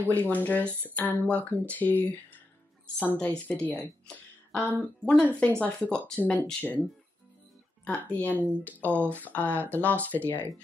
Hi Woolly Wanderers and welcome to Sunday's video. Um, one of the things I forgot to mention at the end of uh, the last video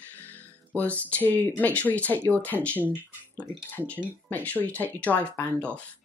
was to make sure you take your tension, not your tension, make sure you take your drive band off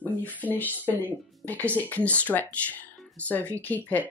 when you finish spinning because it can stretch. So if you keep it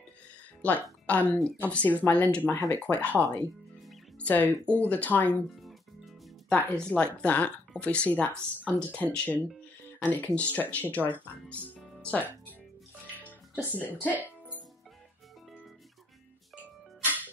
like, um, obviously with my Lendrum I have it quite high, so all the time that is like that, obviously that's under tension and it can stretch your drive bands. So, just a little tip.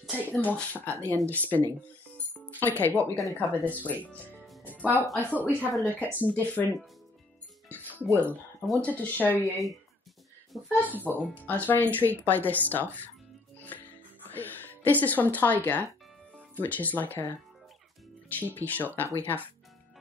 Take them off at the end of spinning. Okay, what we're going to cover this week? Well, I thought we'd have a look at some different wool. I wanted to show you, well, first of all, I was very intrigued by this stuff. This is from Tiger, which is like a cheapy shop that we have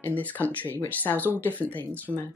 in this country, which sells all different things from a.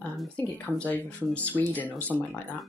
Um, I think it comes over from Sweden or somewhere like that.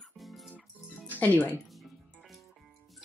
Anyway,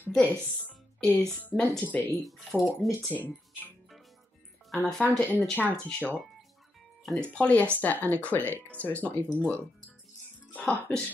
this is meant to be for knitting, and I found it in the charity shop, and it's polyester and acrylic, so it's not even wool. I was,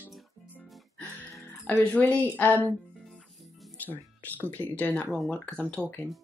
I was really um, sorry, just completely doing that wrong because I'm talking.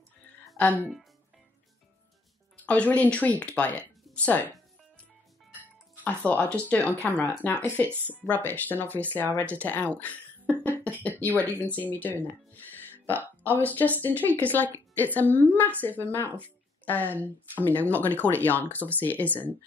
Um, I was really intrigued by it. So I thought I'd just do it on camera. Now, if it's rubbish, then obviously I'll edit it out. you won't even see me doing it. But I was just intrigued because, like, it's a massive amount of. Um, I mean, I'm not going to call it yarn because obviously it isn't,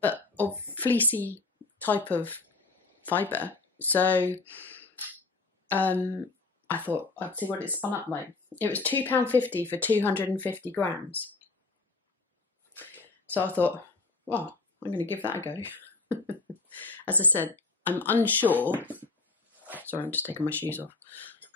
but of fleecy type of fibre. So um, I thought I'd see what it spun up like. It was £2.50 for 250 grams. So I thought, well, I'm going to give that a go. As I said, I'm unsure. Sorry, I'm just taking my shoes off.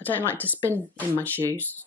I don't like to spin in my shoes.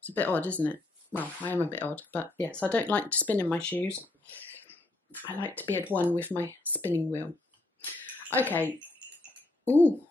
It's a bit odd, isn't it? Well, I am a bit odd, but yes, I don't like to spin in my shoes. I like to be at one with my spinning wheel. Okay. Ooh.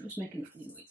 I was making a noise.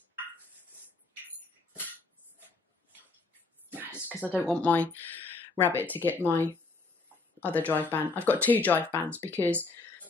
Yes, because I don't want my rabbit to get my other drive band. I've got two drive bands because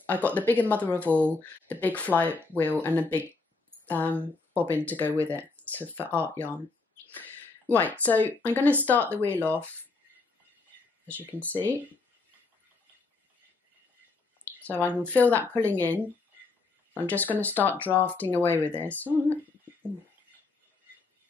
I've got the bigger mother of all, the big fly wheel, and a big um, bobbin to go with it so for art yarn. Right, so I'm going to start the wheel off, as you can see. So I can feel that pulling in. I'm just going to start drafting away with this. Oh,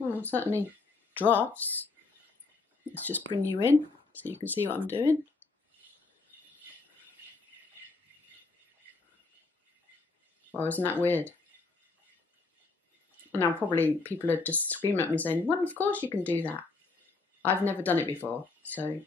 oh certainly drafts. Let's just bring you in so you can see what I'm doing. Well, isn't that weird? And now, probably people are just screaming at me saying, Well, of course you can do that. I've never done it before, so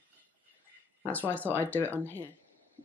that's why I thought I'd do it on here.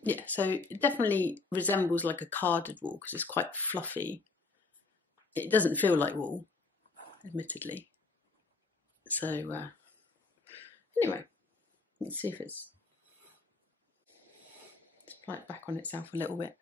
Yeah, so it definitely resembles like a carded wool because it's quite fluffy. It doesn't feel like wool, admittedly. So, uh, anyway, Let's see if it's apply it back on itself a little bit.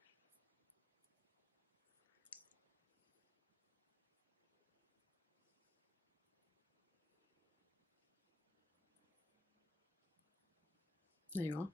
There you are.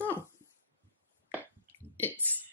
Oh, it's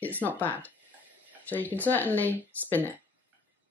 it's not bad. So you can certainly spin it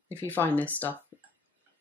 if you find this stuff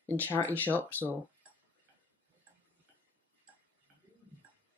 in charity shops or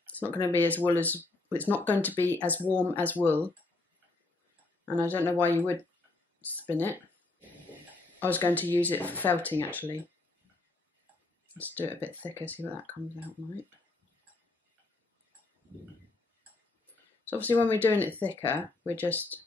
it's not going to be as wool as it's not going to be as warm as wool. And I don't know why you would spin it. I was going to use it for felting actually. Let's do it a bit thicker see what that comes out like. So obviously when we're doing it thicker we're just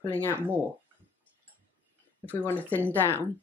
pulling out more. If we want to thin down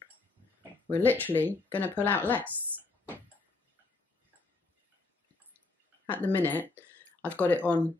we're literally going to pull out less. At the minute, I've got it on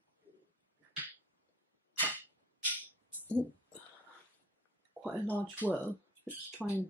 quite a large whirl. Let's try and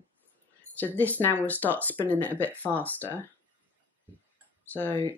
so this now will start spinning it a bit faster. So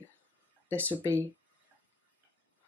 this would be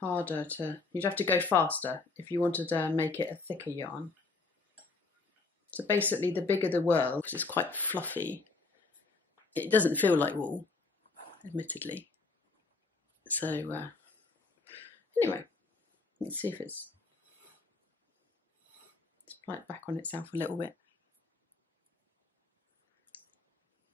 harder to, you'd have to go faster if you wanted to make it a thicker yarn. So basically, the bigger the whirl, because it's quite fluffy, it doesn't feel like wool, admittedly. So uh, anyway, let's see if it's let's apply it back on itself a little bit.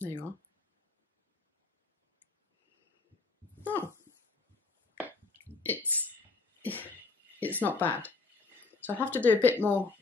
There you are. Oh, it's it's not bad. So I'll have to do a bit more.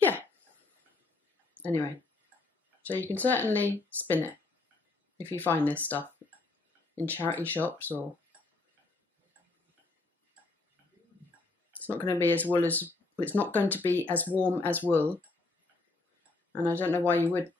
Yeah. Anyway, so you can certainly spin it if you find this stuff in charity shops or it's not going to be as wool as it's not going to be as warm as wool. And I don't know why you would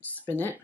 spin it.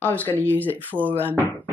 I was going to use it for um,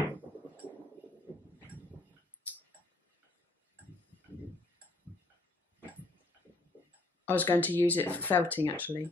I was going to use it for felting actually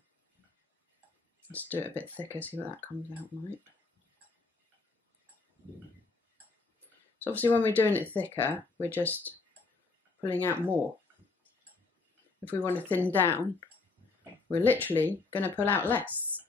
let's do it a bit thicker see what that comes out like. So obviously when we're doing it thicker we're just pulling out more. If we want to thin down we're literally going to pull out less.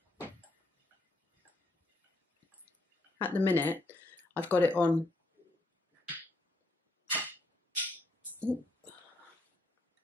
At the minute I've got it on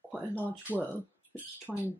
quite a large whirl. Just try and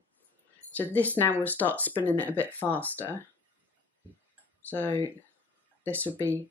so this now will start spinning it a bit faster. So this would be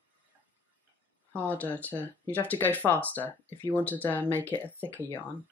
harder to you'd have to go faster if you wanted to make it a thicker yarn.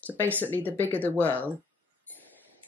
So basically the bigger the whirl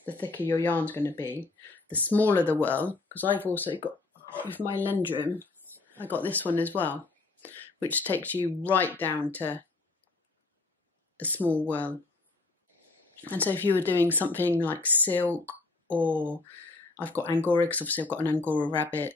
the thicker your yarn's going to be. The smaller the whirl because I've also got with my Lendrum I got this one as well which takes you right down to a small whirl and so if you were doing something like silk or I've got Angora because obviously I've got an Angora rabbit,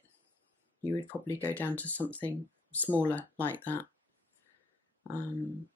you would probably go down to something smaller like that. Um,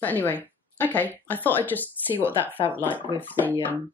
but anyway, okay, I thought I'd just see what that felt like with the um,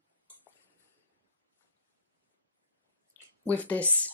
with this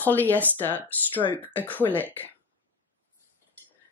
polyester stroke acrylic.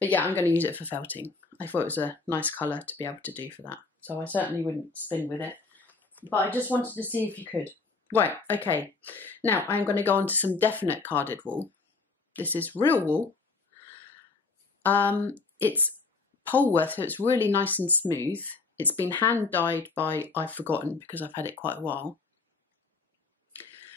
But yeah, I'm going to use it for felting. I thought it was a nice colour to be able to do for that so I certainly wouldn't spin with it. But I just wanted to see if you could. Right, okay. Now I'm going to go on to some definite carded wool. This is real wool. Um, it's Polworth, so it's really nice and smooth. It's been hand dyed by, I've forgotten because I've had it quite a while.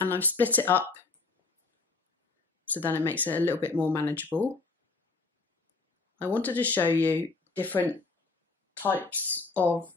And I've split it up so then it makes it a little bit more manageable. I wanted to show you different types of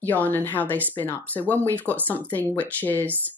yarn and how they spin up. So when we've got something which is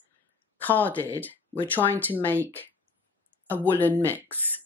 carded, we're trying to make a woolen mix.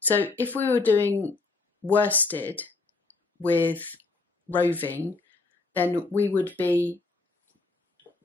So if we were doing worsted with roving, then we would be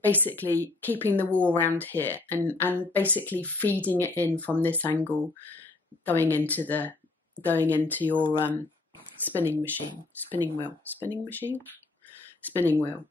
basically keeping the wool around here and, and basically feeding it in from this angle going into the going into your um, spinning machine, spinning wheel, spinning machine, spinning wheel.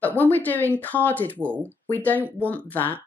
But when we're doing carded wool, we don't want that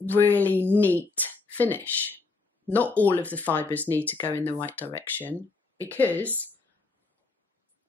really neat finish. Not all of the fibres need to go in the right direction because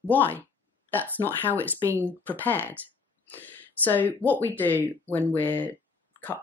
why? That's not how it's been prepared. So, what we do when we're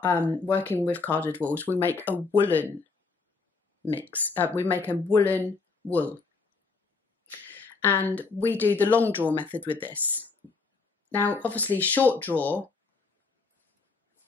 um, working with carded wools, we make a woolen mix. Uh, we make a woolen wool. And we do the long draw method with this. Now, obviously, short draw,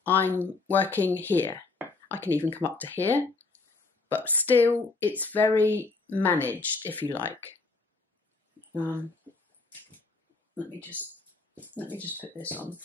I'm working here. I can even come up to here, but still, it's very managed, if you like. Um, let me just let me just put this on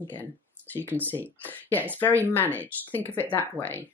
again. So you can see. Yeah, it's very managed. Think of it that way.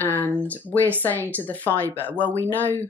And we're saying to the fibre, well, we know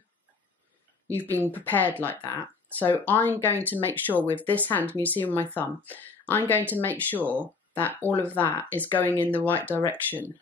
you've been prepared like that. So I'm going to make sure with this hand, you see with my thumb, I'm going to make sure that all of that is going in the right direction.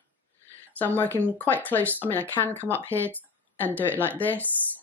So I'm working quite close. I mean, I can come up here and do it like this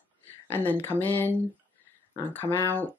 and then come in and come out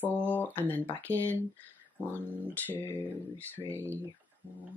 four and then back in one two three four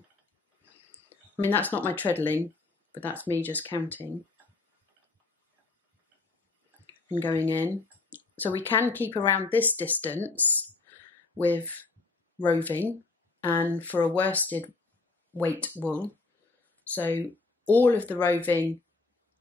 I mean that's not my treadling but that's me just counting. And going in. So we can keep around this distance with roving and for a worsted weight wool. So all of the roving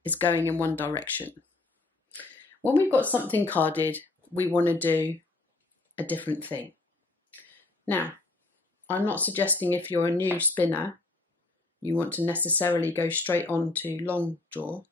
is going in one direction. When we've got something carded, we want to do a different thing. Now, I'm not suggesting if you're a new spinner, you want to necessarily go straight on to long draw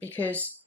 because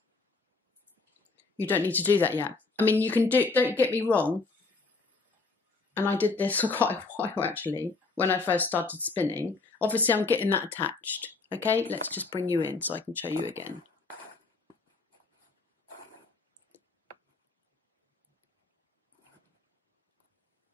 you don't need to do that yet. I mean, you can do, don't get me wrong, and I did this for quite a while actually when I first started spinning. Obviously, I'm getting that attached. Okay, let's just bring you in so I can show you again.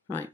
Right.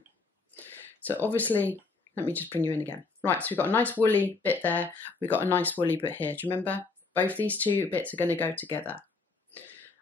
So obviously, let me just bring you in again. Right, so we've got a nice woolly bit there. We've got a nice woolly bit here. Do you remember? Both these two bits are going to go together.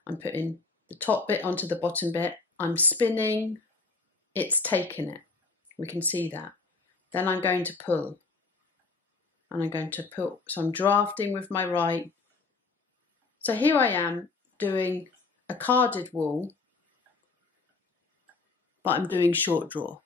I'm putting the top bit onto the bottom bit. I'm spinning. It's taken it. We can see that. Then I'm going to pull. And I'm going to pull. So I'm drafting with my right. So here I am doing a carded wool but I'm doing short draw.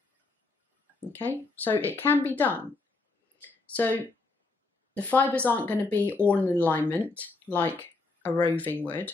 Okay, so it can be done. So the fibres aren't going to be all in alignment like a roving would,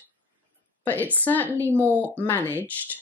but it's certainly more managed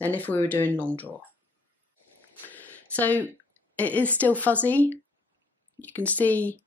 than if we were doing long draw. So it is still fuzzy. You can see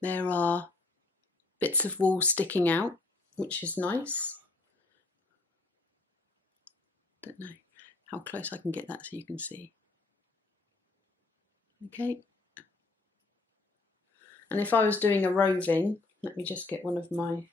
there are bits of wool sticking out, which is nice. Don't know how close I can get that so you can see. Okay. And if I was doing a roving, let me just get one of my,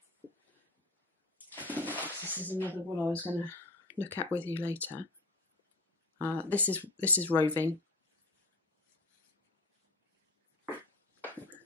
this is another one I was going to look at with you later. Uh, this is this is roving. Let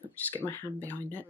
me just get my hand behind it.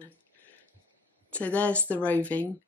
So there's the roving,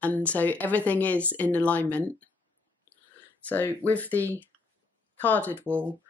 and so everything is in alignment. So with the carded wool,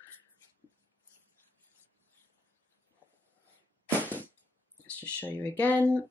let's just show you again.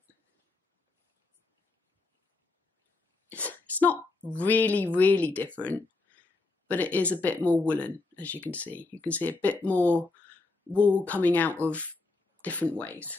It's not really, really different, but it is a bit more woolen, as you can see. You can see a bit more wool coming out of different ways,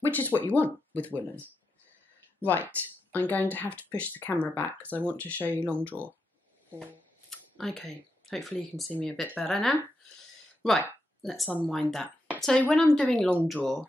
which is what you want with woolen. Right, I'm going to have to push the camera back because I want to show you long draw. Okay, hopefully you can see me a bit better now. Right, let's unwind that. So when I'm doing long draw,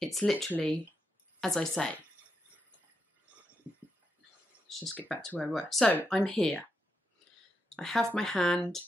it's literally, as I say, let's just get back to where we were. So I'm here. I have my hand,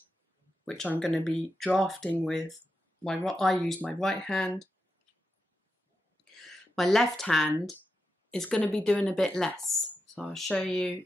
which I'm going to be drafting with my, I use my right hand. My left hand is going to be doing a bit less. So I'll show you.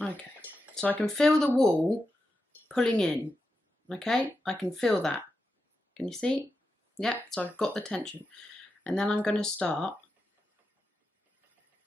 Okay. So I can feel the wall pulling in. Okay, I can feel that. Can you see? Yep, so I've got the tension. And then I'm going to start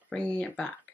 bringing it back.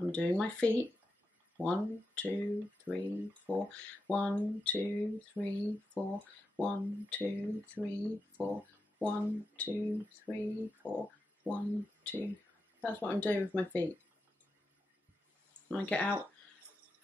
I'm doing my feet. One, two, three, four. One, two, three, four. One, two, three, four. One, two, three, four. One, two. That's what I'm doing with my feet. I get out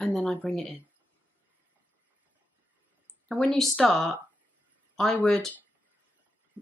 and then I bring it in. And when you start, I would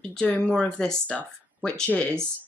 be doing more of this stuff, which is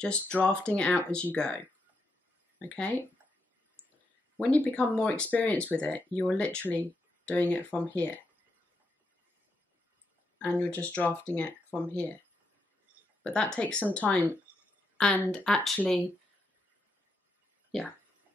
just drafting it out as you go. Okay? When you become more experienced with it, you're literally doing it from here. And you're just drafting it from here. But that takes some time and actually,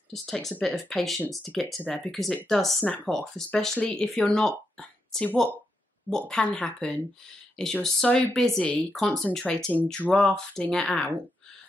Just takes a bit of patience to get to there because it does snap off, especially if you're not. See what what can happen is you're so busy concentrating, drafting it out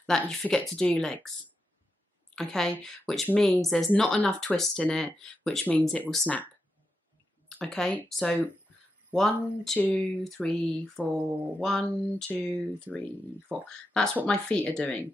that you forget to do legs. Okay, which means there's not enough twist in it, which means it will snap. Okay, so one, two, three, four, one, two, three, four. That's what my feet are doing.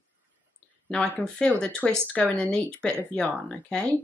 Now I can feel the twist going in each bit of yarn, okay?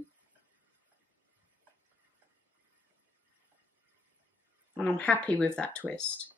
And I'm happy with that twist.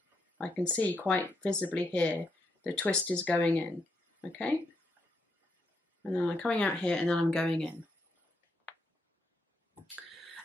I can see quite visibly here the twist is going in, okay? And then I'm coming out here and then I'm going in.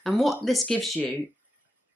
And what this gives you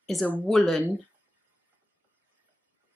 is a woolen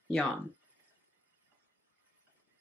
yarn.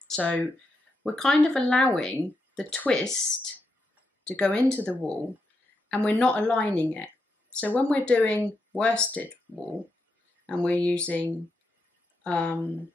So we're kind of allowing the twist to go into the wall and we're not aligning it. So when we're doing worsted wool and we're using um,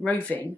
roving,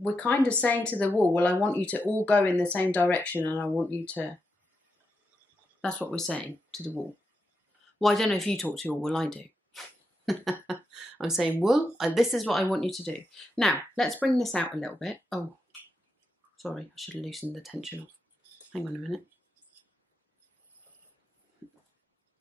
we're kind of saying to the wool, well, I want you to all go in the same direction and I want you to. That's what we're saying to the wool. Well, I don't know if you talk to your wool, I do. I'm saying wool, this is what I want you to do. Now, let's bring this out a little bit. Oh, sorry, I should have loosened the tension off. Hang on a minute.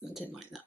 I didn't like that.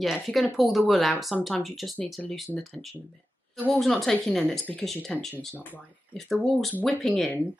Yeah, if you're going to pull the wool out, sometimes you just need to loosen the tension a bit. the wool's not taking in, it's because your tension's not right. If the wool's whipping in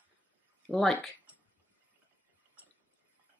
like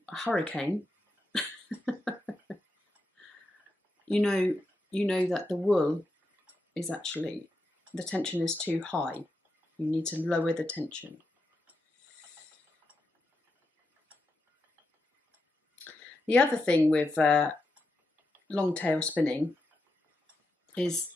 a hurricane, you know you know that the wool is actually the tension is too high. You need to lower the tension. The other thing with uh, long tail spinning is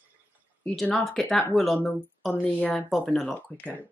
you have to get that wool on the on the uh, bobbin a lot quicker.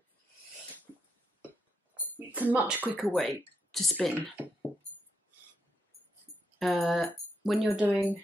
It's a much quicker way to spin uh, when you're doing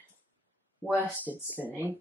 worsted spinning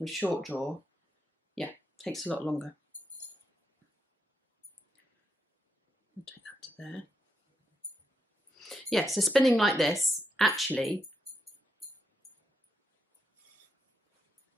with short draw, yeah, takes a lot longer. I'll take that to there. Yeah, so spinning like this actually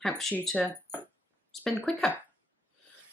helps you to spin quicker.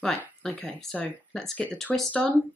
Right, okay, so let's get the twist on.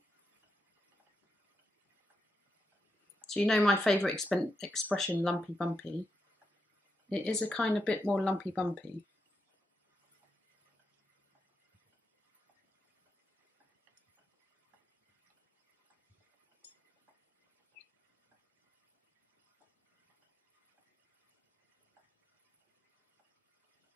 So you know my favourite expression, lumpy bumpy. It is a kind of bit more lumpy bumpy.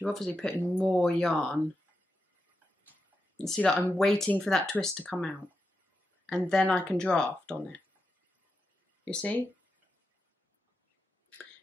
you're obviously putting more yarn you see that I'm waiting for that twist to come out and then I can draft on it. You see?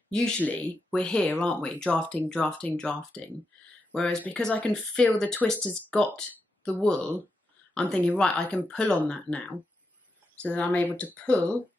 Usually we're here, aren't we? Drafting, drafting, drafting. Whereas because I can feel the twist has got the wool, I'm thinking, right, I can pull on that now. So that I'm able to pull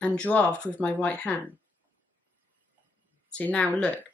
and draft with my right hand. See now look,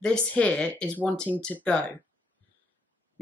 this here is wanting to go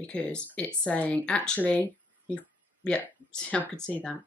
because it's saying actually you've yeah I could see that.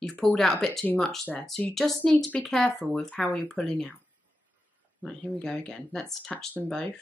You've pulled out a bit too much there. So you just need to be careful with how you're pulling out. Right here we go again. Let's attach them both.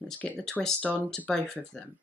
Let's get the twist on to both of them.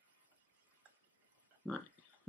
Right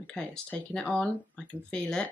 okay it's taking it on. I can feel it.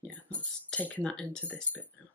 Yeah that's taking that into this bit now.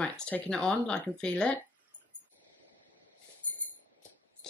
Right it's taking it on. I can feel it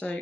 so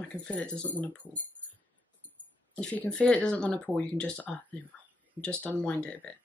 I can feel it doesn't want to pull. If you can feel it doesn't want to pull, you can just ah, can just unwind it a bit.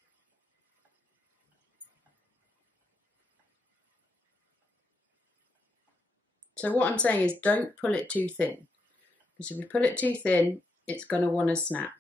So what I'm saying is don't pull it too thin. Because if you pull it too thin, it's going to want to snap.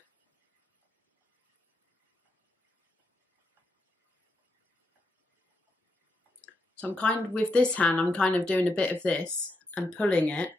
So I'm kind of, with this hand, I'm kind of doing a bit of this and pulling it.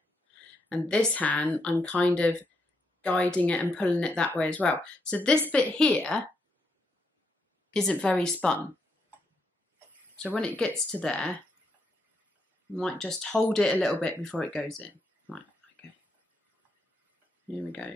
And this hand, I'm kind of guiding it and pulling it that way as well. So this bit here isn't very spun. So when it gets to there, you might just hold it a little bit before it goes in. Right, okay. Here we go.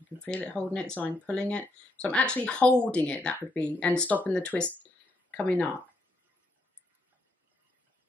You can feel it holding it, so I'm pulling it. So I'm actually holding it, that would be, and stopping the twist coming up.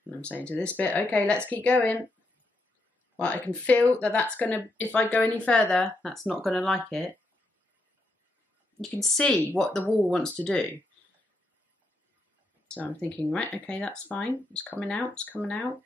And I'm saying to this bit, okay, let's keep going. Well, I can feel that that's going to, if I go any further, that's not going to like it. You can see what the wall wants to do. So I'm thinking, right, okay, that's fine. It's coming out, it's coming out.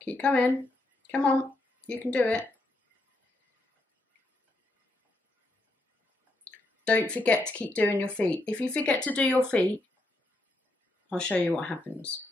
Keep coming. Come on, you can do it. Don't forget to keep doing your feet. If you forget to do your feet, I'll show you what happens.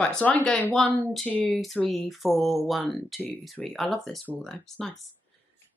Right, so I'm going one, two, three, four, one, two, three. I love this wool though, it's nice.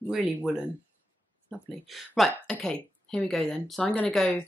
Really woolen, lovely. Right, okay, here we go then. So I'm gonna go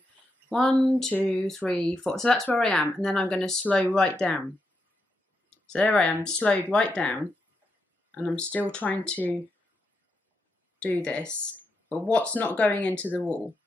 one, two, three, four. So that's where I am. And then I'm gonna slow right down. So there I am, slowed right down. And I'm still trying to do this. But what's not going into the wall?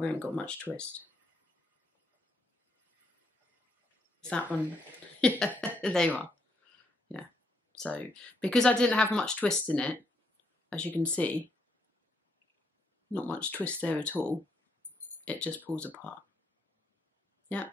We haven't got much twist. Is That one, yeah, there you are. Yeah. So because I didn't have much twist in it, as you can see, not much twist there at all, it just pulls apart. Yeah.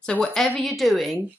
So whatever you're doing,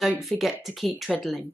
don't forget to keep treadling.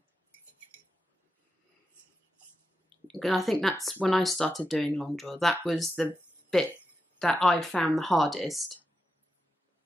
And I think that's when I started doing long draw. That was the bit that I found the hardest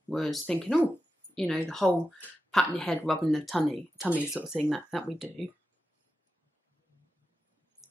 was thinking, oh, you know, the whole patting your head, rubbing the tummy, tummy sort of thing that, that we do.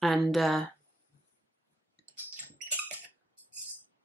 And uh,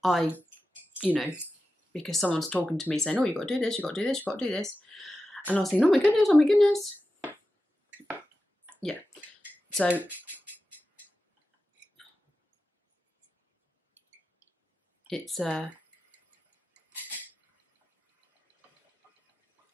I, you know, because someone's talking to me saying, oh, you've got to do this, you've got to do this, you've got to do this. And I was thinking, oh my goodness, oh my goodness. Yeah. So it's uh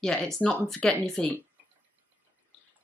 yeah it's not forgetting your feet.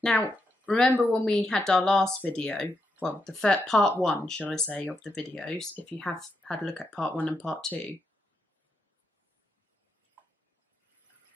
Now remember when we had our last video? Well the first, part one shall i say of the videos if you have had a look at part one and part two.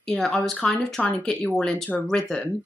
You know i was kind of trying to get you all into a rhythm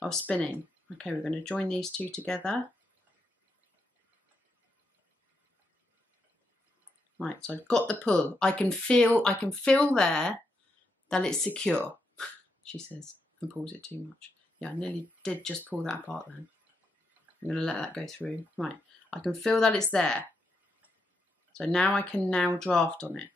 of spinning. Okay we're going to join these two together Right, so I've got the pull. I can feel, I can feel there that it's secure, she says, and pulls it too much. Yeah, I nearly did just pull that apart then. I'm gonna let that go through. Right, I can feel that it's there. So now I can now draft on it.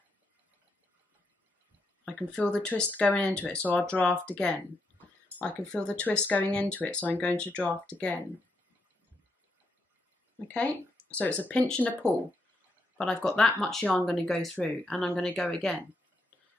I can feel the twist going into it, so I'll draft again. I can feel the twist going into it, so I'm going to draft again. Okay, so it's a pinch and a pull but I've got that much yarn going to go through and I'm going to go again.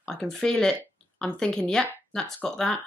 I can feel it. I'm thinking, yep, that's got that.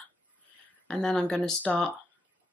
And then I'm going to start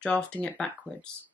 drafting it backwards.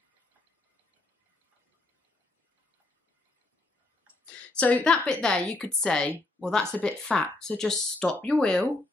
So that bit there, you could say, well, that's a bit fat. So just stop your wheel.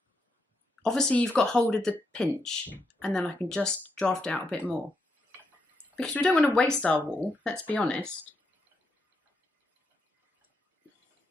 Obviously, you've got hold of the pinch, and then I can just draft out a bit more. Because we don't want to waste our wool, let's be honest.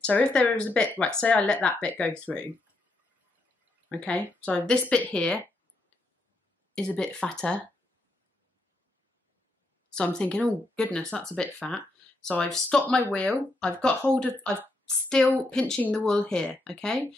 So if there is a bit, right, say I let that bit go through. Okay, so this bit here is a bit fatter. So I'm thinking, oh goodness, that's a bit fat. So I've stopped my wheel. I've got hold of, I've still pinching the wool here, okay?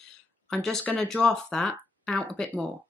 I'm just going to draft that out a bit more.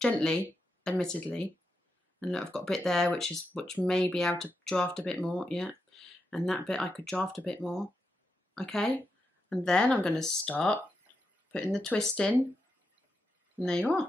Gently, admittedly. And look, I've got a bit there, which is, which may be able to draft a bit more, yeah. And that bit I could draft a bit more okay? And then I'm going to start putting the twist in, and there you are.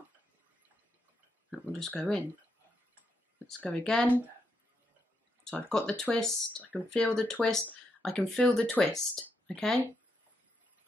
That will just go in. Let's go again. So I've got the twist, I can feel the twist, I can feel the twist, okay?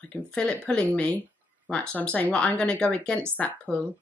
I can feel it pulling me. Right, so I'm saying, right, I'm going to go against that pull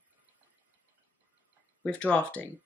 with drafting.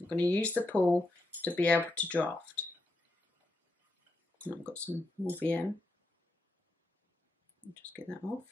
I'm going to use the pull to be able to draft. I've got some more VM. Just get that off.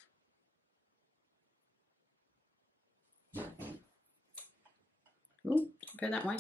Oh, Go that way.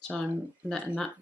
So I'm letting that,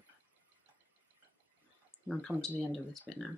I'll come to the end of this bit now.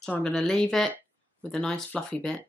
So I'm going to leave it with a nice fluffy bit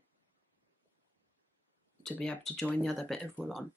to be able to join the other bit of wool on.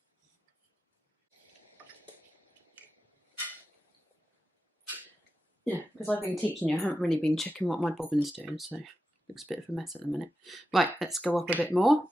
Yeah, because I've been teaching you, I haven't really been checking what my bobbin's doing, so it looks a bit of a mess at the minute. Right, let's go up a bit more.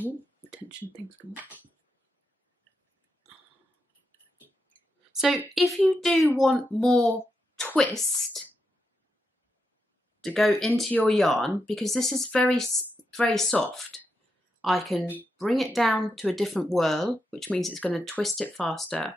Oh, tension thing's gone. So if you do want more twist to go into your yarn, because this is very, very soft, I can bring it down to a different whirl, which means it's going to twist it faster,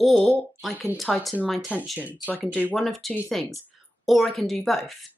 or I can tighten my tension. So I can do one of two things, or I can do both.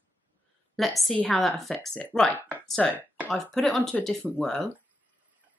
Let's see how that affects it. Right, so I've put it onto a different whirl.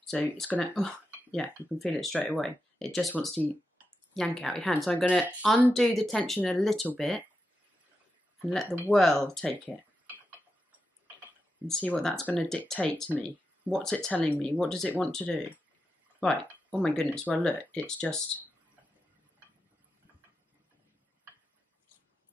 So it's to, oh, yeah, you can feel it straight away. It just wants to yank out your hand. So I'm to undo the tension a little bit and let the whirl take it and see what that's going to dictate to me. What's it telling me? What does it want to do? Right, oh my goodness, well look, it's just,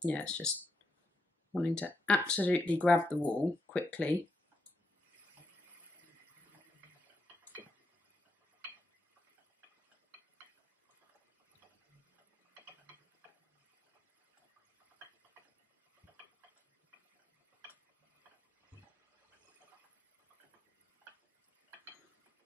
yeah, it's just wanting to absolutely grab the wall quickly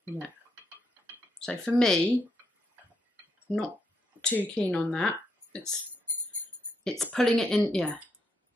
Yeah. So for me, not too keen on that. It's it's pulling it in, yeah.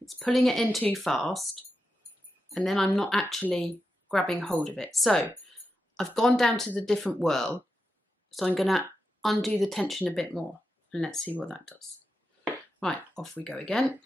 It's pulling it in too fast. And then I'm not actually grabbing hold of it. So I've gone down to the different whirl. So I'm going to undo the tension a bit more. And let's see what that does. Right, off we go again.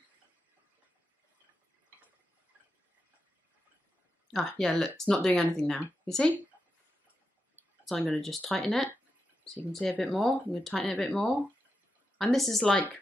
Ah, yeah, look, it's not doing anything now. You see? So I'm going to just tighten it so you can see a bit more. I'm going to tighten it a bit more. And this is like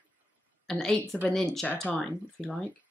an eighth of an inch at a time, if you like.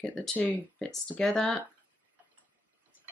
Get the two bits together.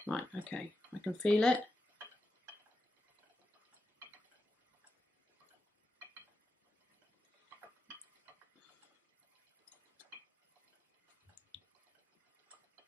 Right, okay, I can feel it.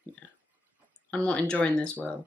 Yeah, I'm not enjoying this well.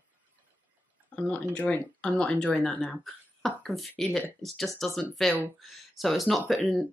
I'm not enjoying I'm not enjoying that now. I can feel it. It just doesn't feel so it's not putting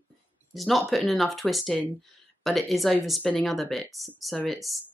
it's not putting enough twist in, but it is overspinning other bits. So it's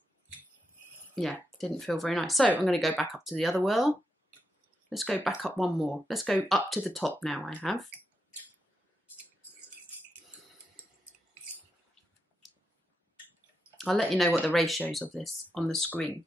yeah, didn't feel very nice. So I'm going to go back up to the other whirl. Let's go back up one more. Let's go up to the top now I have. I'll let you know what the ratios of this on the screen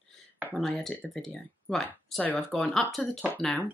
when I edit the video. Right, so I've gone up to the top now.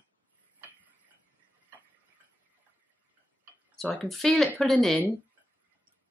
So I can feel it pulling in.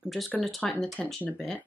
I'm just going to tighten the tension a bit.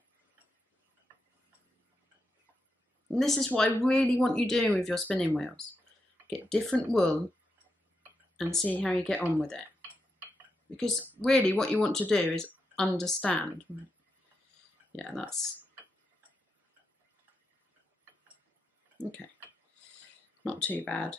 And this is what I really want you doing with your spinning wheels. Get different wool and see how you get on with it. Because really what you want to do is understand. Yeah, that's Okay, not too bad.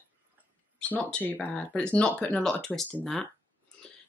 It's not too bad, but it's not putting a lot of twist in that.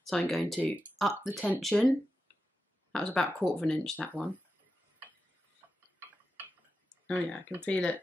So I'm going to up the tension. That was about a quarter of an inch, that one. Oh yeah, I can feel it.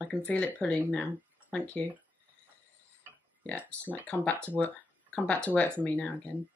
I can feel it pulling now. Thank you. Yeah, it's like come back to work. Come back to work for me now again.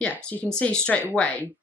Yeah, so you can see straight away.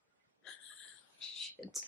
Shit.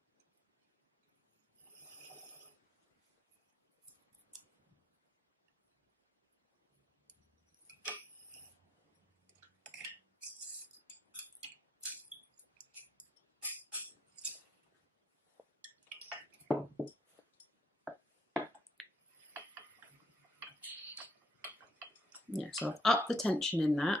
Yeah so I've upped the tension in that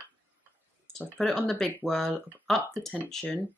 so I've put it on the big whirl I've upped the tension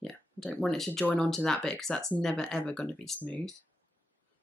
yeah I don't want it to join onto that bit because that's never ever going to be smooth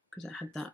because it had that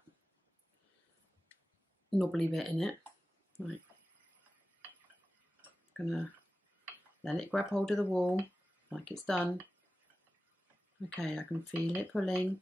knobbly bit in it. Right. Gonna let it grab hold of the wall like it's done. Okay, I can feel it pulling.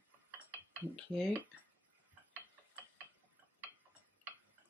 Thank you.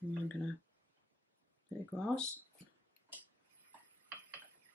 And I'm gonna bit of grass.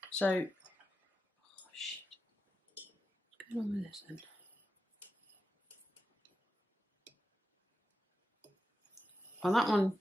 So, oh shit, what's going on with this then? On that one,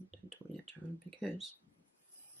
don't talk yet, Joanne, because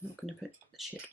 I'm not going to put the shit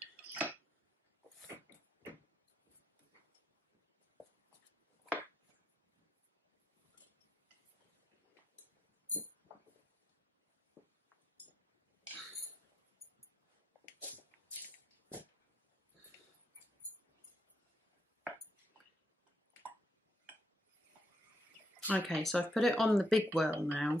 Okay, so I've put it on the big whirl now.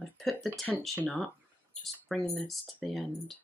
I've put the tension up, just bringing this to the end.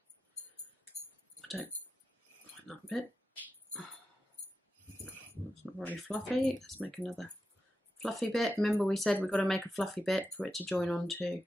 I don't like that bit. It's not very fluffy. Let's make another fluffy bit. Remember we said we've got to make a fluffy bit for it to join onto.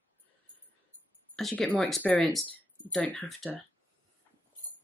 As you get more experienced, you don't have to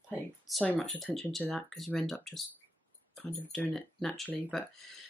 pay so much attention to that because you end up just kind of doing it naturally. But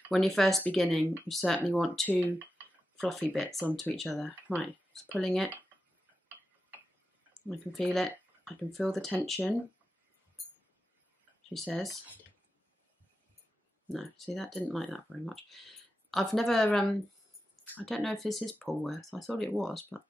when you're first beginning, you certainly want two fluffy bits onto each other. Right, just pulling it. I can feel it. I can feel the tension. She says. No, see that didn't like that very much. I've never, um, I don't know if this is Polworth. I thought it was, but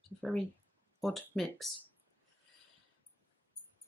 it's a very odd mix.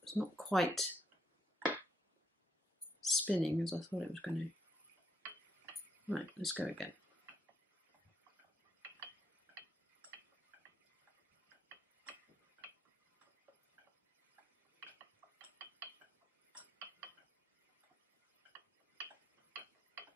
It's not quite spinning as I thought it was going to. Right, let's go again.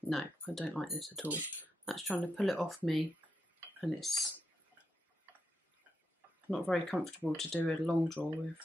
No, I don't like this at all. That's trying to pull it off me and it's not very comfortable to do a long draw with.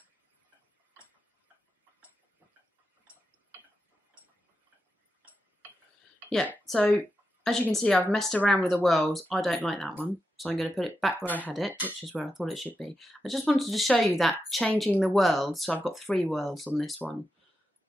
Yeah, so as you can see, I've messed around with the whirls. I don't like that one. So I'm going to put it back where I had it, which is where I thought it should be. I just wanted to show you that changing the whirls, so I've got three whirls on this one,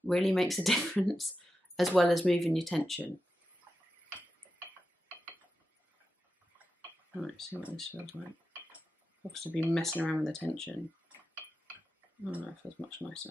really makes a difference, as well as moving your tension. Right, see what this feels like. Obviously been messing around with the tension. Oh it feels much nicer.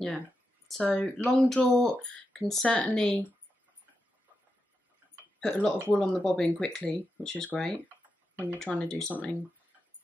Yeah. So long draw can certainly put a lot of wool on the bobbin quickly, which is great when you're trying to do something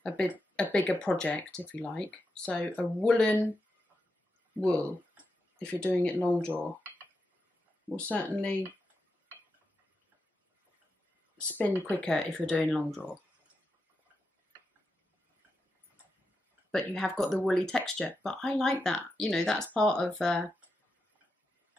a bit a bigger project, if you like. So a woolen wool, if you're doing it long draw, will certainly spin quicker if you're doing long draw. But you have got the woolly texture. But I like that. You know, that's part of uh,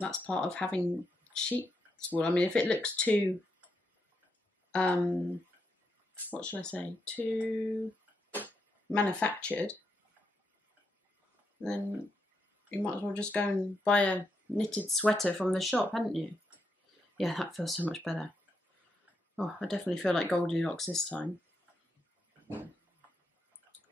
that's part of having sheep's wool. I mean, if it looks too, um, what should I say, too manufactured, then you might as well just go and buy a knitted sweater from the shop, hadn't you? Yeah, that feels so much better. Oh, I definitely feel like Goldilocks this time.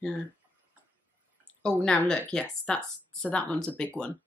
Yeah. Oh, now look, yes, that's so that one's a big one.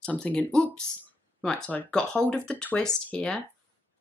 So I'm thinking, oops. Right, so I've got hold of the twist here,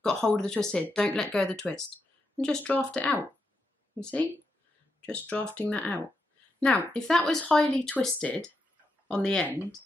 got hold of the twist here. Don't let go of the twist. And just draft it out. You see? Just drafting that out. Now, if that was highly twisted on the end,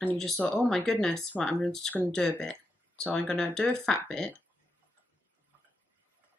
and you just thought, oh my goodness, right, I'm just going to do a bit. So I'm going to do a fat bit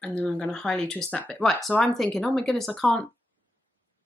and then I'm going to highly twist that bit. Right, so I'm thinking, oh my goodness, I can't,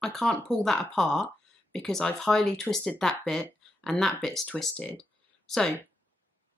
I can't pull that apart because I've highly twisted that bit and that bit's twisted. So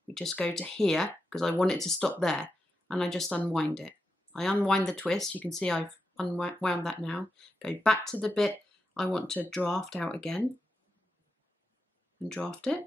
we just go to here because I want it to stop there and I just unwind it. I unwind the twist. You can see I've unwound that now. Go back to the bit I want to draft out again and draft it.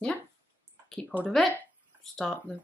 Yeah, keep hold of it. Start the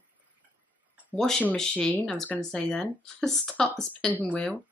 washing machine, I was going to say then. Start the spinning wheel.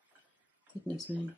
Goodness me.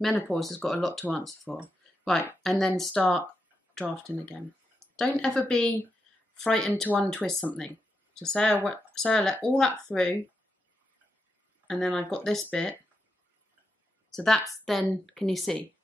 Menopause has got a lot to answer for. Right, and then start drafting again. Don't ever be frightened to untwist something. So say I, say I let all that through, and then I've got this bit. So that's then, can you see?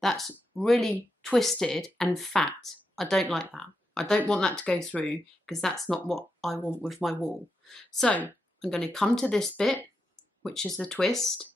That's really twisted and fat. I don't like that. I don't want that to go through because that's not what I want with my wall. So I'm going to come to this bit, which is the twist.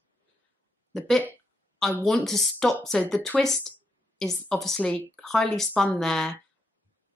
The bit I want to stop. So the twist is obviously highly spun there,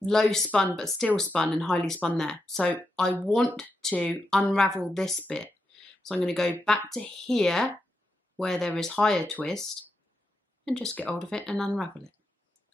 low spun, but still spun and highly spun there. So I want to unravel this bit. So I'm going to go back to here where there is higher twist and just get hold of it and unravel it.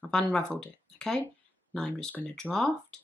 I've unraveled it, okay? Now I'm just going to draft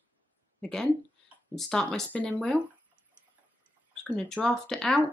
again and start my spinning wheel. Just going to draft it out.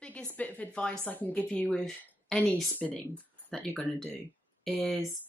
Biggest bit of advice I can give you with any spinning that you're going to do is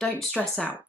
don't stress out.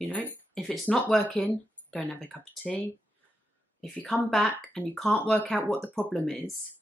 You know, if it's not working, go and have a cup of tea. If you come back and you can't work out what the problem is,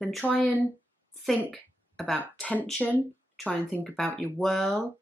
then try and think about tension try and think about your whirl.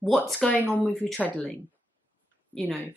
What's going on with your treadling? You know,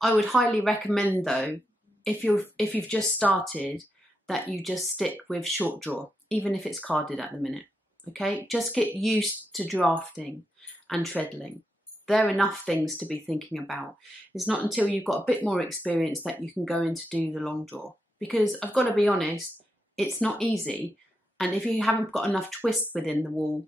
I would highly recommend though, if you've if you've just started, that you just stick with short draw, even if it's carded at the minute. Okay, just get used to drafting and treadling. There are enough things to be thinking about. It's not until you've got a bit more experience that you can go in to do the long draw. Because I've got to be honest, it's not easy. And if you haven't got enough twist within the wall,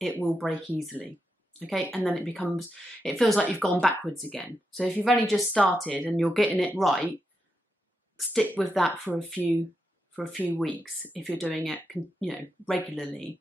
it will break easily. Okay, and then it becomes, it feels like you've gone backwards again. So if you've only just started and you're getting it right, stick with that for a few for a few weeks if you're doing it, you know, regularly,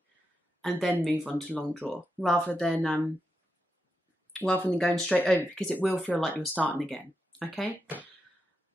and then move on to long draw rather than um, rather than going straight over because it will feel like you're starting again. Okay,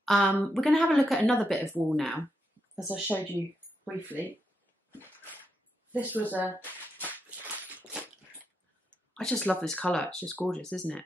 um, we're going to have a look at another bit of wool now, as I showed you briefly. This was a I just love this colour. It's just gorgeous, isn't it?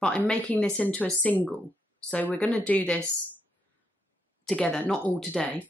But I'm making this into a single. So we're going to do this together, not all today.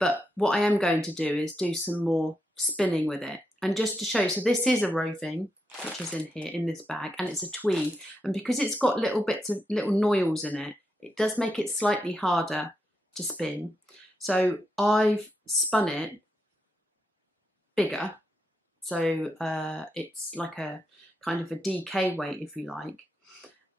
But what I am going to do is do some more spinning with it. And just to show you, so this is a roving, which is in here, in this bag, and it's a tweed. And because it's got little bits of little noils in it, it does make it slightly harder to spin. So I've spun it bigger so uh, it's like a kind of a DK weight, if you like.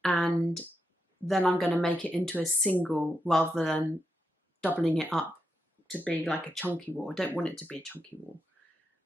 And then I'm going to make it into a single rather than doubling it up to be like a chunky wall. I don't want it to be a chunky wall.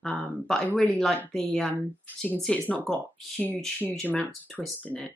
Um, but I really like the, um, so you can see it's not got huge, huge amounts of twist in it,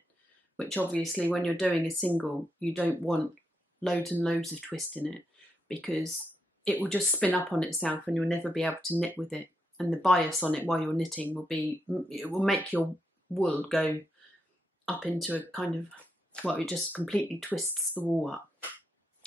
which obviously when you're doing a single, you don't want loads and loads of twist in it because it will just spin up on itself and you'll never be able to knit with it and the bias on it while you're knitting will be it will make your wool go up into a kind of well it just completely twists the wool up.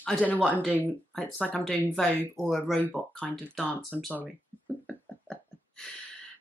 I don't know what i'm doing it's like i'm doing vogue or a robot kind of dance i'm sorry.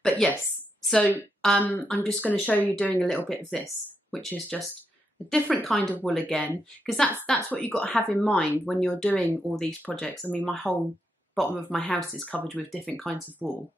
But yes so um, i'm just going to show you doing a little bit of this which is just a different kind of wool again because that's that's what you've got to have in mind when you're doing all these projects. I mean my whole bottom of my house is covered with different kinds of wool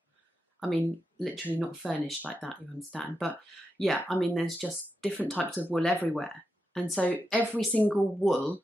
I mean, literally not furnished like that, you understand. But yeah, I mean, there's just different types of wool everywhere. And so every single wool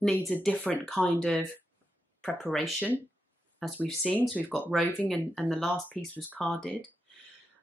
needs a different kind of preparation, as we've seen. So we've got roving, and, and the last piece was carded.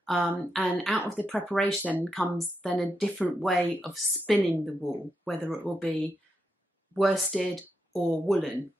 Um, and out of the preparation comes then a different way of spinning the wool, whether it will be worsted or woolen.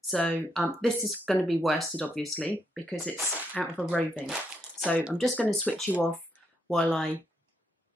So um, this is going to be worsted obviously because it's out of a roving. So I'm just going to switch you off while I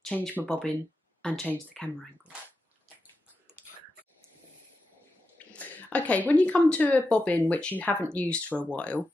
change my bobbin and change the camera angle. Okay, when you come to a bobbin which you haven't used for a while,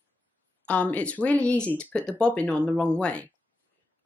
um, it's really easy to put the bobbin on the wrong way.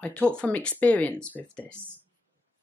I talk from experience with this.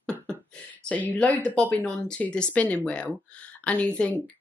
so you load the bobbin onto the spinning wheel and you think,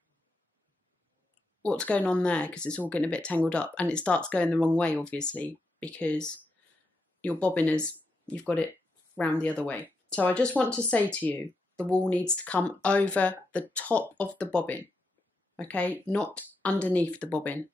what's going on there? Because it's all getting a bit tangled up and it starts going the wrong way, obviously, because your bobbin is, you've got it round the other way. So I just want to say to you, the wool needs to come over the top of the bobbin, okay, not underneath the bobbin.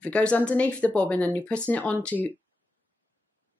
If it goes underneath the bobbin and you're putting it on to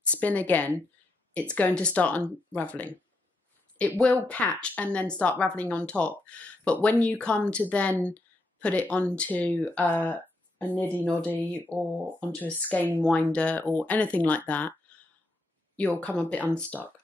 spin again, it's going to start unraveling. It will catch and then start raveling on top. But when you come to then put it onto uh, a niddy noddy or onto a skein winder or anything like that, you'll come a bit unstuck.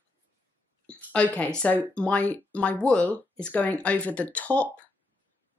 Okay, so my my wool is going over the top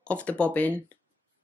of the bobbin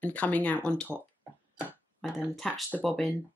and coming out on top. I then attach the bobbin,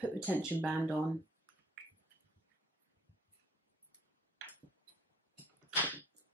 put the tension band on,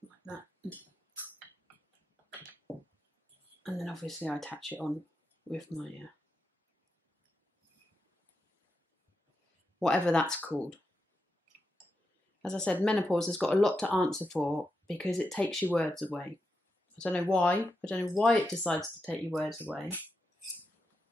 like that. And then obviously I attach it on with my, uh, whatever that's called. As I said, menopause has got a lot to answer for because it takes your words away. I don't know why. I don't know why it decides to take your words away,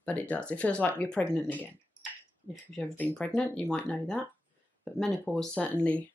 but it does. It feels like you're pregnant again. If you've ever been pregnant, you might know that. But menopause certainly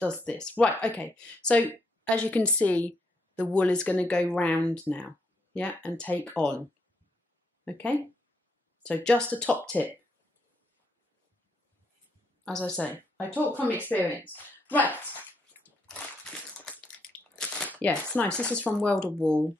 does this. Right, okay. So as you can see, the wool is going to go round now, yeah, and take on. Okay, so just a top tip. As I say, I talk from experience. Right. Yeah, it's nice. This is from World of Wool.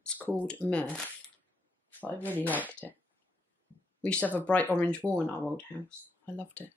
It's called Mirth. But I really liked it. We used to have a bright orange wall in our old house. I loved it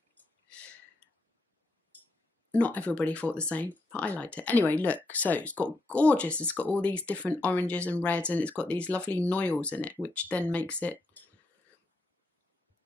not everybody thought the same, but I liked it. Anyway, look, so it's got gorgeous. It's got all these different oranges and reds, and it's got these lovely noils in it, which then makes it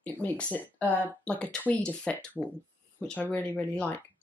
it makes it uh, like a tweed effect wool, which I really really like.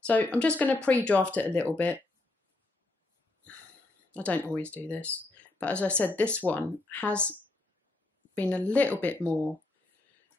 So I'm just going to pre-draft it a little bit. I don't always do this, but as I said, this one has been a little bit more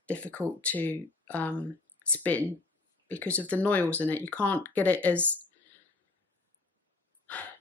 difficult to um, spin because of the noils in it. You can't get it as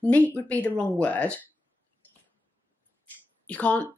neat would be the wrong word. You can't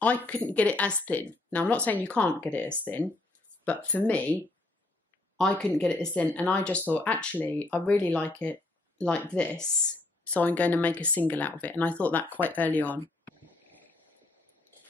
I couldn't get it as thin. Now I'm not saying you can't get it as thin, but for me, I couldn't get it as thin and I just thought actually I really like it like this. So I'm going to make a single out of it. And I thought that quite early on.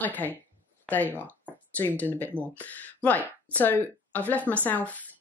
Okay, there you are. Zoomed in a bit more. Right, so I've left myself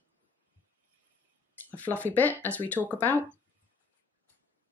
a fluffy bit as we talk about.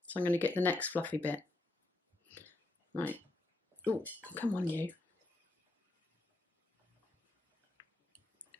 So I'm going to get the next fluffy bit. Right. Oh, come on you.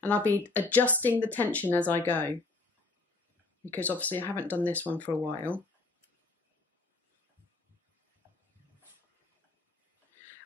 And I'll be adjusting the tension as I go because obviously I haven't done this one for a while.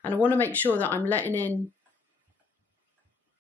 And I want to make sure that I'm letting in,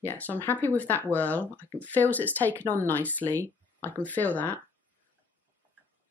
yeah, so I'm happy with that whirl. I can feel it's taken on nicely. I can feel that.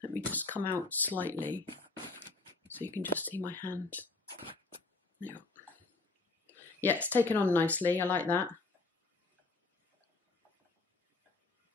Let me just come out slightly so you can just see my hand. There. Yeah, it's taken on nicely. I like that.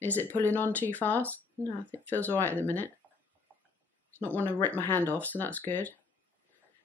Is it pulling on too fast? No, it feels all right at the minute. It's not want to rip my hand off, so that's good.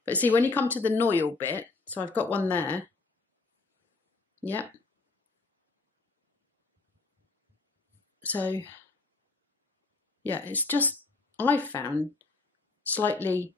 But see, when you come to the noil bit, so I've got one there. Yep. So yeah, it's just, I've found slightly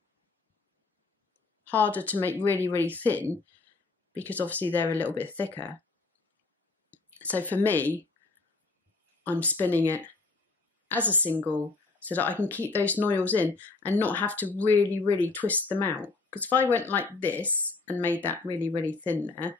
harder to make really, really thin because obviously they're a little bit thicker. So for me, I'm spinning it as a single so that I can keep those noils in and not have to really, really twist them out. Because if I went like this and made that really, really thin there,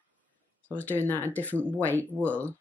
so I was doing that a different weight wool,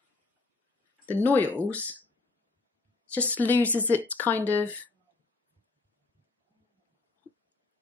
the noils just loses its kind of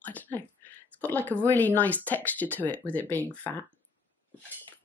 I don't know. It's got like a really nice texture to it with it being fat.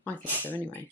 I think so anyway.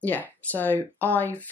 Yeah, so I've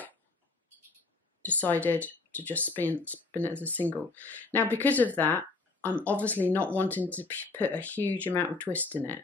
decided to just spin spin it as a single. Now because of that, I'm obviously not wanting to put a huge amount of twist in it.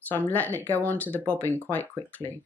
So I'm letting it go onto the bobbin quite quickly.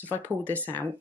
So if I pull this out,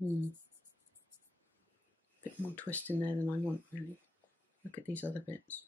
hmm, bit more twist in there than I want really. Look at these other bits.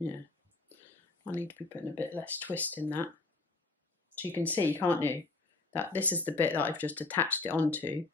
Yeah, I need to be putting a bit less twist in that. So you can see, can't you, that this is the bit that I've just attached it onto,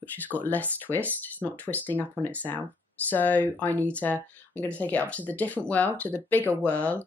which has got less twist. It's not twisting up on itself. So I need to, I'm going to take it up to the different whirl, to the bigger whirl.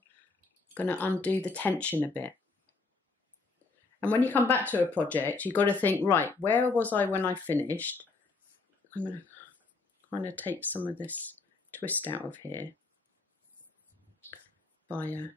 I'm going to undo the tension a bit. And when you come back to a project, you've got to think, right, where was I when I finished? I'm going to kind of take some of this twist out of here by uh,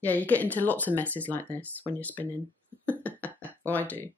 yeah you get into lots of messes like this when you're spinning well i do.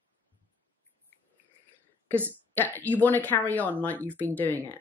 Because uh, you want to carry on like you've been doing it.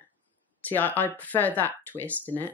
See I, I prefer that twist in it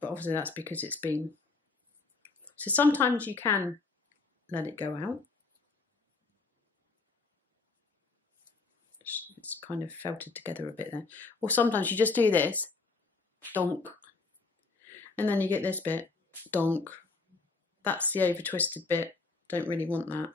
but obviously that's because it's been so sometimes you can let it go out. It's kind of felted together a bit there. Or sometimes you just do this donk and then you get this bit, donk. That's the over twisted bit. Don't really want that.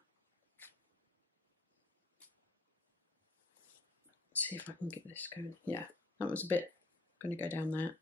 Let's see if I can get this going. Yeah, that was a bit going to go down there.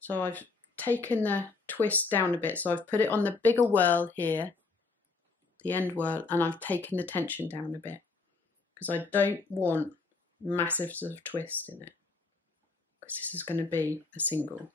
So I've taken the twist down a bit. So I've put it on the bigger whirl here, the end whirl, and I've taken the tension down a bit because I don't want massive sort of twist in it because this is going to be a single.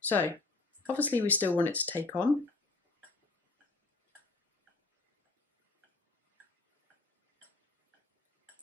So obviously we still want it to take on.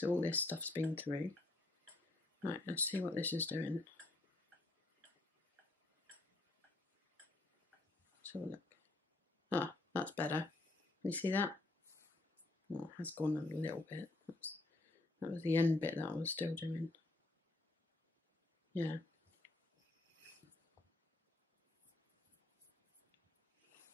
So all this stuff's been through. Right, let's see what this is doing. So look. Ah, that's better. You see that? Oh, it has gone a little bit. That's, that was the end bit that I was still doing. Yeah.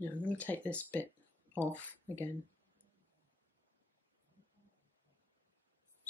Now I'm going to take this bit off again.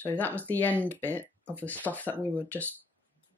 So that was the end bit of the stuff that we were just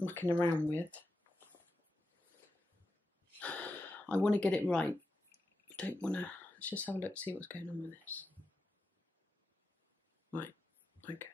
mucking around with. I want to get it right. I don't want to. Let's just have a look, see what's going on with this. Right. Okay.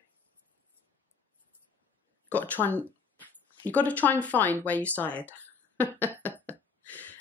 Got to try and you've got to try and find where you started.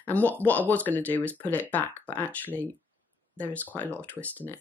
And what, what I was going to do was pull it back, but actually there is quite a lot of twist in it.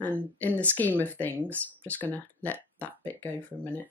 And in the scheme of things, I'm just going to let that bit go for a minute.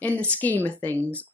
In the scheme of things,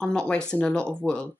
I'm not wasting a lot of wool,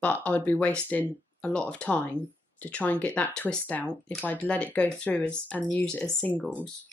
but I'd be wasting a lot of time to try and get that twist out if I'd let it go through as and use it as singles.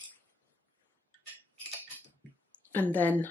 And then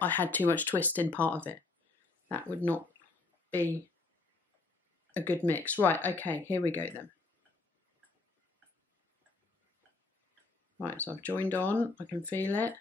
I had too much twist in part of it. That would not be a good mix. Right, okay, here we go then. Right, so I've joined on, I can feel it,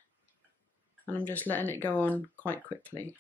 and I'm just letting it go on quite quickly.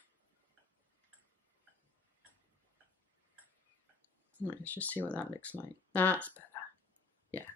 Right, let's just see what that looks like. That's better. Yeah.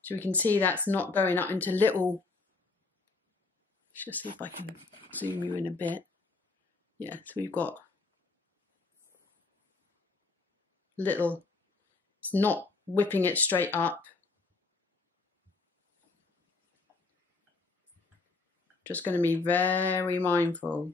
So we can see that's not going up into little. Let's just see if I can zoom you in a bit. Yeah, so we've got little, it's not whipping it straight up. Just going to be very mindful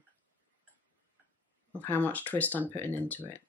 of how much twist I'm putting into it.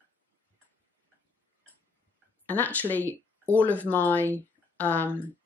And actually, all of my, um,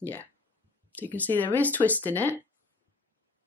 yeah, so you can see there is twist in it,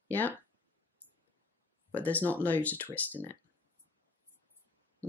yeah, but there's not loads of twist in it.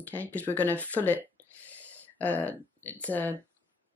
Okay? Because we're going to fill it uh, it's a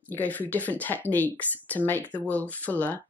you go through different techniques to make the wool fuller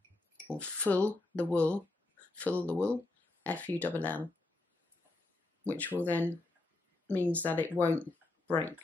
or full the wool, full the wool, F U which will then means that it won't break.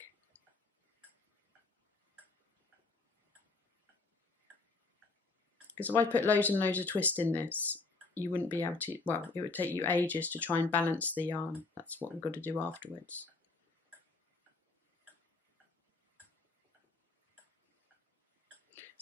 Because if I put loads and loads of twist in this, you wouldn't be able to, well, it would take you ages to try and balance the yarn. That's what I'm going to do afterwards.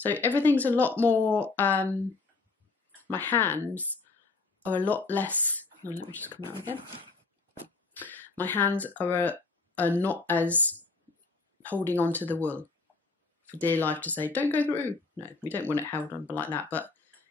So everything's a lot more, um, my hands are a lot less, oh, let me just come out again. My hands are, a, are not as holding on to the wool for dear life to say, don't go through. No, we don't want it held on like that, but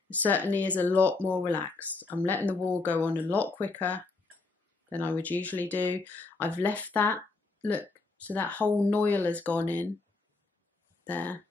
it certainly is a lot more relaxed. I'm letting the wool go on a lot quicker than I would usually do. I've left that, look, so that whole noil has gone in there.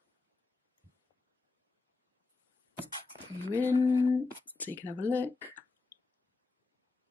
You in so you can have a look.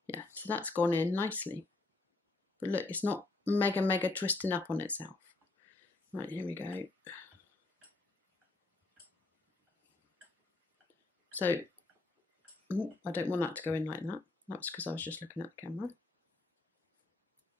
Yeah, so that's gone in nicely. But look, it's not mega, mega twisting up on itself. Right, here we go. So I don't want that to go in like that. That's because I was just looking at the camera.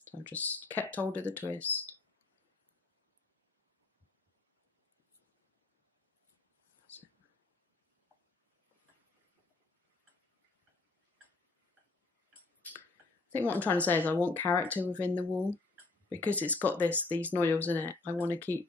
So I've just kept hold of the twist. I think what I'm trying to say is I want character within the wool because it's got this these noils in it. I want to keep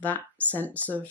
that sense of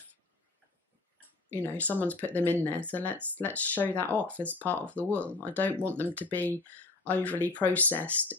you know someone's put them in there, so let's let's show that off as part of the wool. I don't want them to be overly processed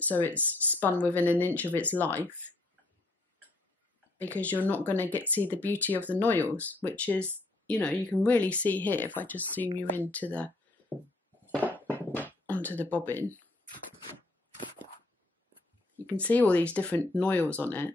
so it's spun within an inch of its life because you're not going to get see the beauty of the noils, which is you know you can really see here if I just zoom you into the onto the bobbin you can see all these different noils on it.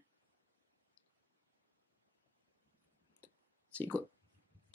So you've got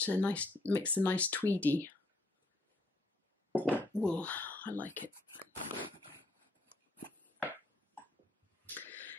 to nice mix a nice tweedy wool. I like it.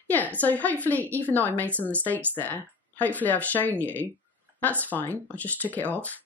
Yeah, so hopefully, even though I made some mistakes there, hopefully I've shown you. That's fine. I just took it off.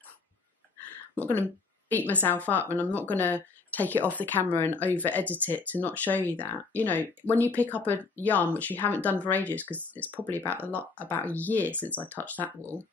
I'm not going to beat myself up and I'm not going to take it off the camera and over edit it to not show you that. You know, when you pick up a yarn which you haven't done for ages, because it's probably about a lot about a year since I touched that wool.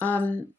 Um,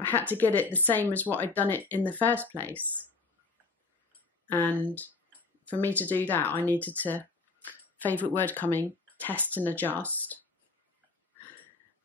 I had to get it the same as what I'd done it in the first place, and for me to do that, I needed to favorite word coming test and adjust.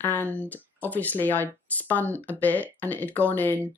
And obviously, I spun a bit and it had gone in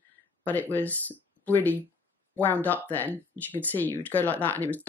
but it was really wound up then. As you can see, you would go like that and it was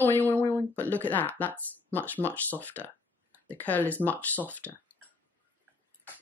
but look at that, that's much, much softer. The curl is much softer.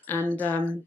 And um,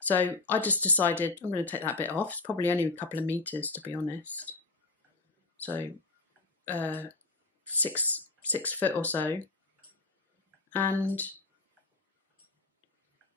so I just decided I'm going to take that bit off. It's probably only a couple of meters to be honest. So uh, six six foot or so. And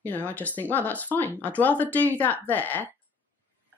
you know, I just think, well, that's fine. I'd rather do that there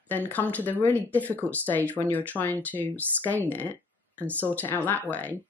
than come to the really difficult stage when you're trying to skein it and sort it out that way.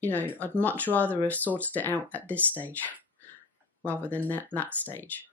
You know, I'd much rather have sorted it out at this stage rather than that, that stage.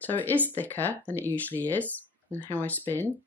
So it is thicker than it usually is and how I spin.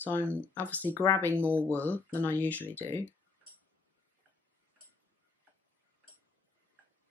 So I'm obviously grabbing more wool than I usually do.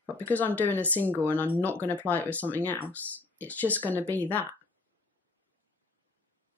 But because I'm doing a single and I'm not going to apply it with something else, it's just going to be that.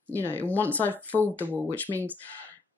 You know, once I've fulled the wool, which means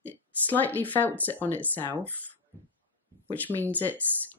it slightly felts it on itself, which means it's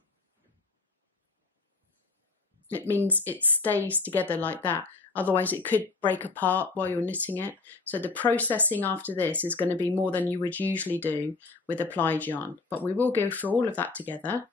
it means it stays together like that Otherwise, it could break apart while you're knitting it. So the processing after this is going to be more than you would usually do with applied yarn. But we will go through all of that together.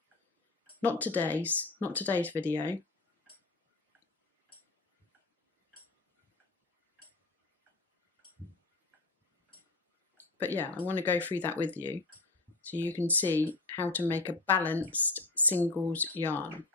Not today's, not today's video. But yeah, I want to go through that with you so you can see how to make a balanced singles yarn.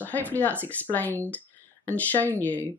So hopefully that's explained and shown you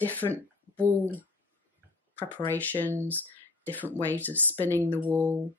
different wool preparations, different ways of spinning the wool,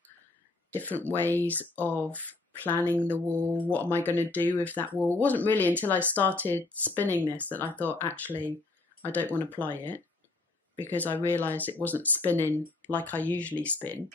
different ways of planning the wool. What am I going to do with that wool? It wasn't really until I started spinning this that I thought, actually, I don't want to ply it because I realised it wasn't spinning like I usually spin.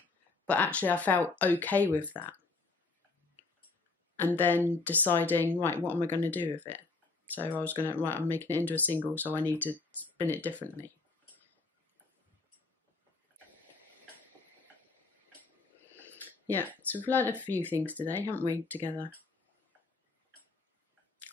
But actually, I felt okay with that. And then deciding, right, what am I going to do with it? So I was going to, right, I'm making it into a single, so I need to spin it differently. Yeah, so we've learned a few things today, haven't we, together?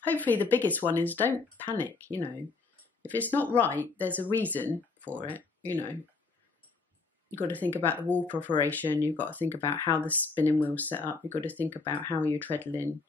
Hopefully, the biggest one is don't panic, you know. If it's not right, there's a reason for it, you know. You've got to think about the wall preparation, you've got to think about how the spinning wheel's set up, you've got to think about how you're treadling.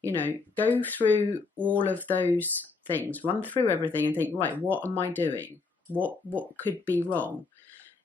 You know, go through all of those things, run through everything and think, right, what am I doing? What what could be wrong?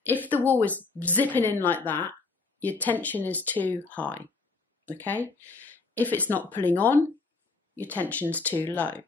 If the wall is zipping in like that, your tension is too high. Okay? If it's not pulling on, your tension's too low.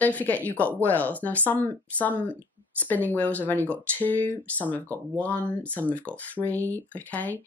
Don't forget you've got whirls. Now some some spinning wheels have only got two, some have got one, some have got three, okay?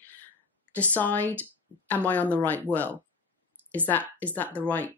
Decide am I on the right whirl? Is that is that the right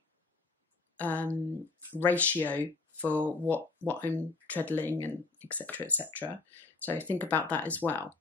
um, ratio for what what I'm treadling and etc etc. So think about that as well.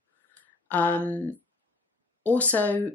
Um, also,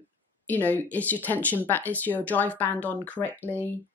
you know, is your tension back? Is your drive band on correctly?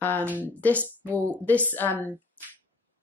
Um, this will this um,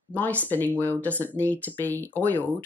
my spinning wheel doesn't need to be oiled,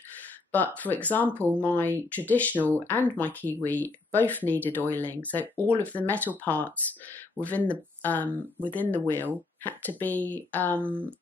but for example, my traditional and my Kiwi both needed oiling. So all of the metal parts within the um, within the wheel had to be um,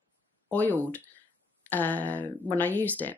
oiled uh, when I used it.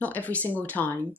Not every single time,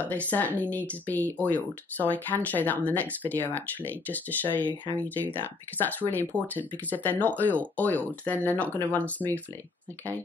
but they certainly need to be oiled. So I can show that on the next video actually, just to show you how you do that because that's really important because if they're not oil, oiled, then they're not going to run smoothly. Okay.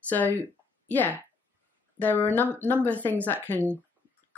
So yeah, there are a num- number of things that can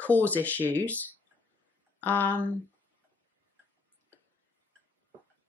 cause issues. Um,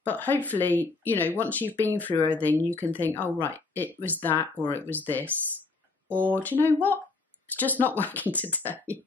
but hopefully, you know, once you've been through everything, you can think, oh, right, it was that or it was this. Or do you know what? It's just not working today.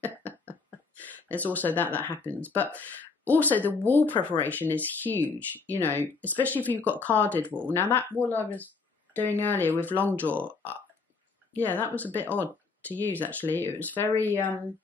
There's also that that happens. But also the wall preparation is huge, you know, especially if you've got carded wall. Now that wall I was doing earlier with long draw, uh, yeah, that was a bit odd to use actually. It was very um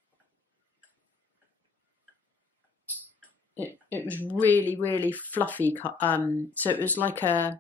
it, it was really really fluffy um so it was like a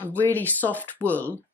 a really soft wool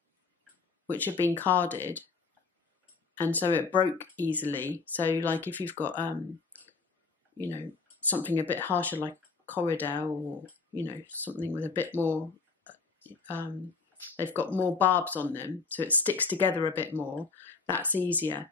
which had been carded and so it broke easily. So like if you've got um, you know, something a bit harsher like Corriedale or you know something with a bit more, um, they've got more barbs on them, so it sticks together a bit more. That's easier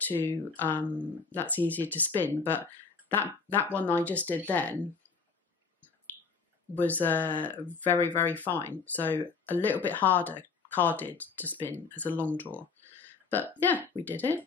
to um, that's easier to spin. But that that one I just did then was uh, very very fine. So a little bit harder carded to spin as a long draw. But yeah, we did it.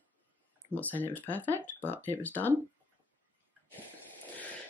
I'm not saying it was perfect, but it was done.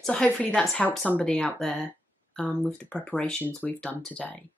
So hopefully that's helped somebody out there um, with the preparations we've done today.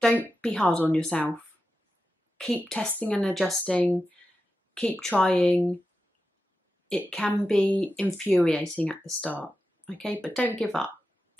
Don't be hard on yourself. Keep testing and adjusting. Keep trying. It can be infuriating at the start, okay? But don't give up.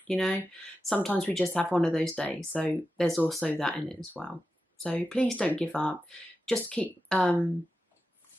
You know, sometimes we just have one of those days. So there's also that in it as well. So please don't give up just keep um,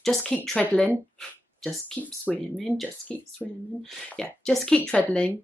just keep treadling, just keep swimming, just keep swimming. Yeah, just keep treadling.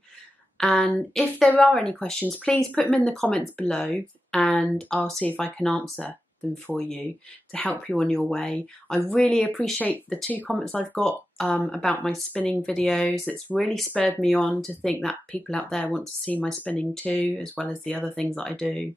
And if there are any questions, please put them in the comments below and I'll see if I can answer them for you to help you on your way. I really appreciate the two comments I've got um, about my spinning videos. It's really spurred me on to think that people out there want to see my spinning too, as well as the other things that I do.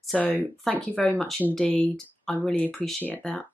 So thank you very much indeed. I really appreciate that.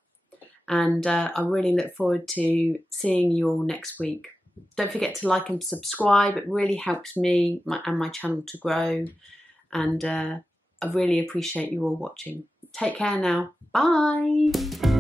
And uh, I really look forward to seeing you all next week. Don't forget to like and subscribe. It really helps me my, and my channel to grow. And uh, I really appreciate you all watching. Take care now. Bye.